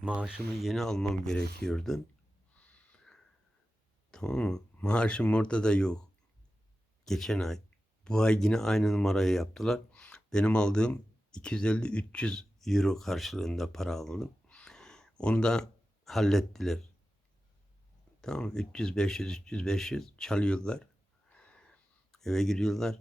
maaşımı yeni almam gerekiyordu. Tamam mı? Maaşım ortada yok. Geçen ay. Bu ay yine aynı numarayı yaptılar. Benim aldığım 250-300 euro karşılığında para aldım. Onu da hallettiler. Tamam mı? 300, 500, 300, 500 çalıyorlar. Eve giriyorlar.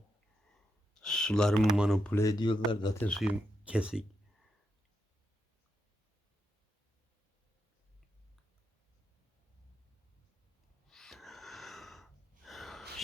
Sularımı manipüle ediyorlar. Zaten suyum kesik.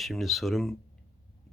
Şimdi sorum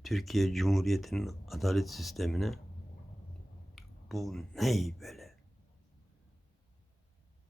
Türkiye Cumhuriyeti'nin adalet sistemine bu ney böyle?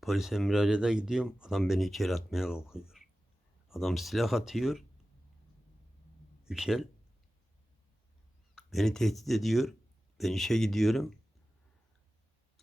Polise müracaata gidiyorum. Adam beni içeri atmaya kalkıyor. Adam silah atıyor. Üç el. Beni tehdit ediyor. Ben işe gidiyorum.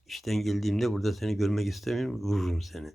İşten geldiğimde burada seni görmek istemiyorum. Vururum seni.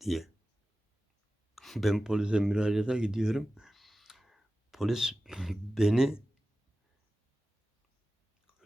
Diye. Ben polise müracaata gidiyorum. Polis beni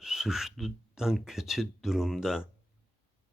suçludan kötü durumda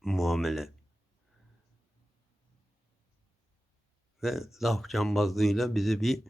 muamele ve laf cambazlığıyla bizi bir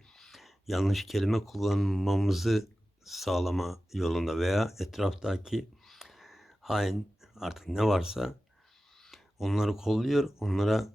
yanlış kelime kullanmamızı sağlama yolunda veya etraftaki hain artık ne varsa onları kolluyor, onlara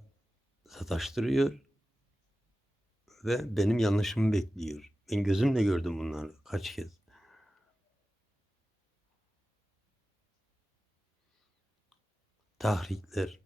sataştırıyor ve benim yanlışımı bekliyor. Ben gözümle gördüm bunları kaç kez. Tahrikler.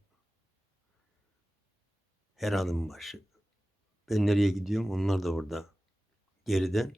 Her adım başı. Ben nereye gidiyorum onlar da orada. Geriden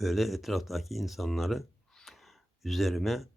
böyle etraftaki insanları üzerime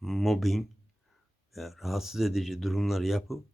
mobbing ve rahatsız edici durumlar yapıp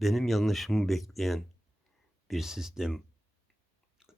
benim yanlışımı bekleyen bir sistem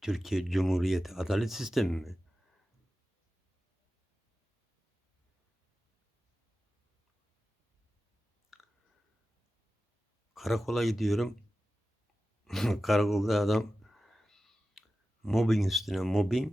Türkiye Cumhuriyeti adalet sistemi mi? Karakola gidiyorum. Karakolda adam mobbing üstüne mobbing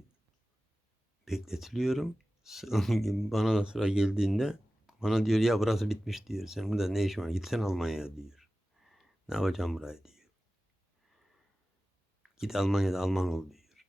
bekletiliyorum. Bana da sıra geldiğinde bana diyor ya burası bitmiş diyor. Sen burada ne işin var? Gitsen Almanya'ya diyor. Ne yapacağım burayı diyor. Git Almanya'da Alman ol diyor.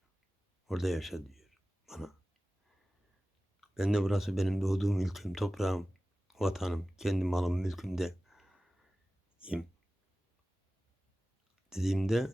Orada yaşa diyor bana. Ben de burası benim doğduğum ülkem, toprağım, vatanım, kendi malım, mülkümde yim. Dediğimde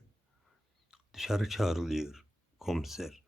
dışarı çağrılıyor komiser.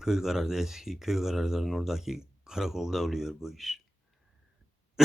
Köy garajda eski köy garajlarının oradaki karakolda oluyor bu iş.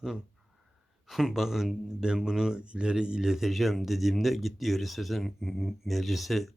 Hı. Ben bunu ileri ileteceğim dediğimde git diyor istersen meclise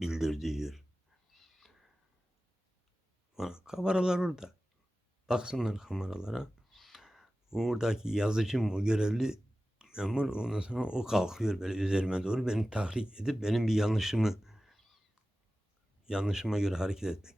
bildir diyor. Kameralar orada. Baksınlar kameralara. Oradaki yazıcım o görevli memur ondan sonra o kalkıyor böyle üzerime doğru beni tahrik edip benim bir yanlışımı yanlışıma göre hareket etmek.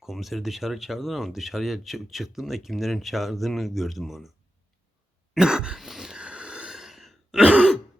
Komiseri dışarı çağırdılar ama dışarıya çı- çıktığımda kimlerin çağırdığını gördüm onu.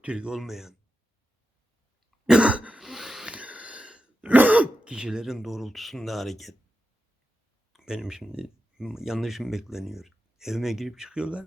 Türk olmayan kişilerin doğrultusunda hareket. Benim şimdi yanlışım bekleniyor. Evime girip çıkıyorlar.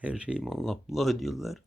Her şeyimi Allah Allah ediyorlar.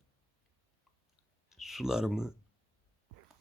Sularımı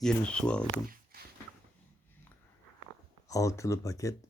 yeni su aldım. Altılı paket.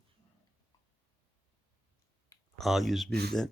A101'den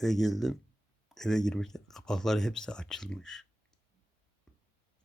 eve geldim. Eve girmişler. Kapakları hepsi açılmış.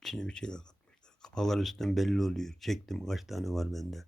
İçine bir şeyler katmışlar. Kapaklar üstten belli oluyor. Çektim kaç tane var bende.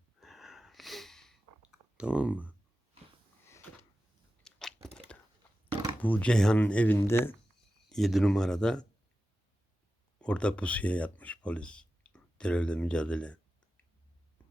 Tamam mı? Bu Ceyhan'ın evinde 7 numarada orada pusuya yatmış polis. Terörle mücadele.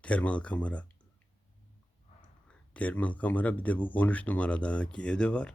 Termal kamera. Termal kamera bir de bu 13 numaradaki evde var.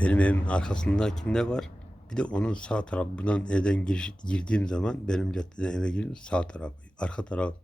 Benim evimin arkasındakinde var. Bir de onun sağ tarafı. Buradan evden giriş, girdiğim zaman benim caddeden eve girdiğim sağ tarafı. Arka taraf.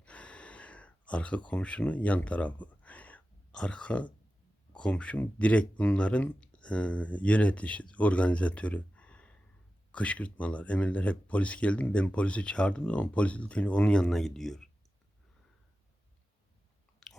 Arka komşunun yan tarafı. Arka komşum direkt bunların e, yöneticisi, organizatörü. Kışkırtmalar, emirler hep polis geldim. Ben polisi çağırdım zaman polis ilk onun yanına gidiyor.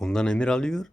Ondan emir alıyor.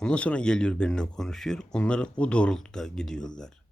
Ondan sonra geliyor benimle konuşuyor. Onlar o doğrultuda gidiyorlar.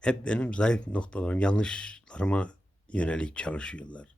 Hep benim zayıf noktalarım, yanlışlarıma yönelik çalışıyorlar.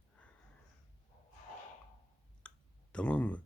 Tamam mı?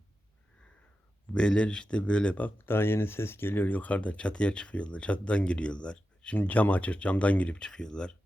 Beyler işte böyle bak daha yeni ses geliyor yukarıda çatıya çıkıyorlar. Çatıdan giriyorlar. Şimdi cam açık camdan girip çıkıyorlar.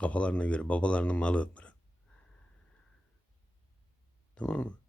Kafalarına göre babalarının malı bırak. Tamam mı?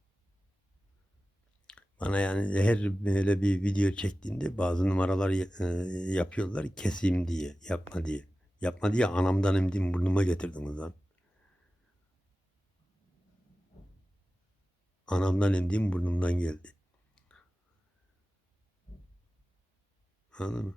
Bana yani her böyle bir video çektiğinde bazı numaralar e, yapıyorlar keseyim diye, yapma diye. Yapma diye anamdan emdiğim burnuma getirdiniz lan. Anamdan emdiğim burnumdan geldi. Anladın mı?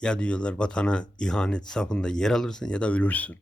Ya diyorlar vatana ihanet safında yer alırsın ya da ölürsün.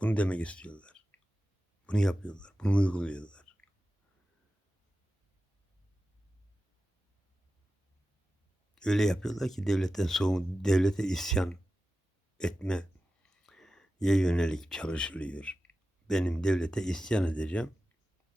Bunu demek istiyorlar. Bunu yapıyorlar. Bunu uyguluyorlar. Öyle yapıyorlar ki devletten soğun, devlete isyan etmeye yönelik çalışılıyor. Benim devlete isyan edeceğim.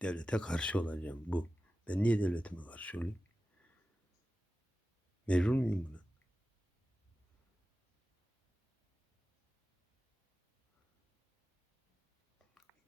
Devlete karşı olacağım. Bu. Ben niye devletime karşı olayım? Mecbur muyum buna?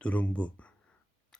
Durum bu.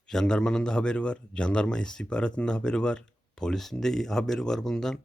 Jandarmanın da haberi var. Jandarma istihbaratının da haberi var. Polisin de haberi var bundan.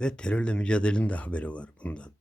Ve terörle mücadelenin de haberi var bundan.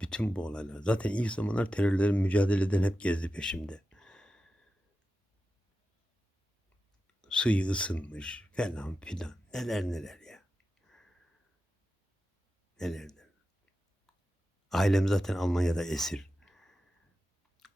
Bütün bu olaylar. Zaten ilk zamanlar terörle mücadeleden hep gezdi peşimde. Suyu ısınmış falan filan. Neler neler ya. Neler neler. Ailem zaten Almanya'da esir.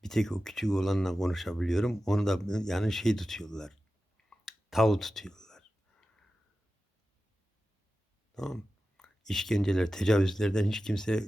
Bir tek o küçük olanla konuşabiliyorum. Onu da yani şey tutuyorlar. Tav tutuyorlar. Tamam? İşkenceler, tecavüzlerden hiç kimse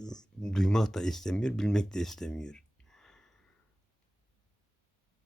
duymak da istemiyor, bilmek de istemiyor.